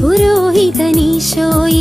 पुरोहितोय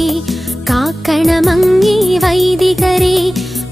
काकणमङ्गी वैदिकरे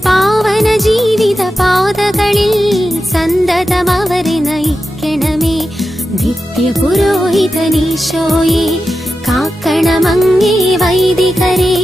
पावन जीवित पादले सन्दतमवर नैकणमेव दिव्य पुरोहितोये काकणमङ्गी वैदिकरे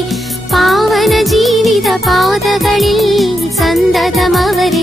पावन जीवित पादले सन्दतमवर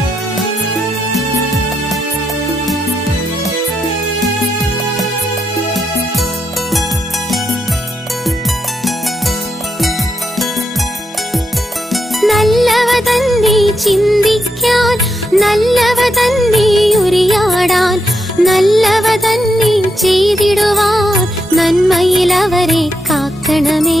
ചിന്തിക്കാൻ നല്ലവ തന്നെ ഉരിയാടാൻ നല്ലവ തന്നെ ചെയ്തിടുവാൻ നന്മയിൽ അവരെ കാക്കണമേ.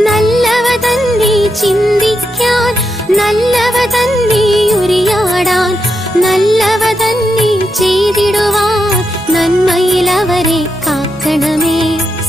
നല്ലവ തന്നെ ചിന്തിക്കാൻ നല്ലവ തന്നെ ഉരിയാടാൻ നല്ലവ തന്നെ ചെയ്തിടുവാൻ നന്മയിൽ അവരെ കാക്കണമേ.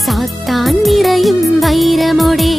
സാത്താൻ നിറയും വൈരമോടെ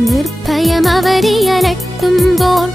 നിർഭയം അവരെ അലട്ടുമ്പോൾ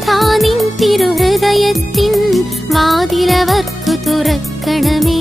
നാഥാനിൻ തിരുഹൃദയത്തിൻ വാതിലവർക്കു തുറക്കണമേ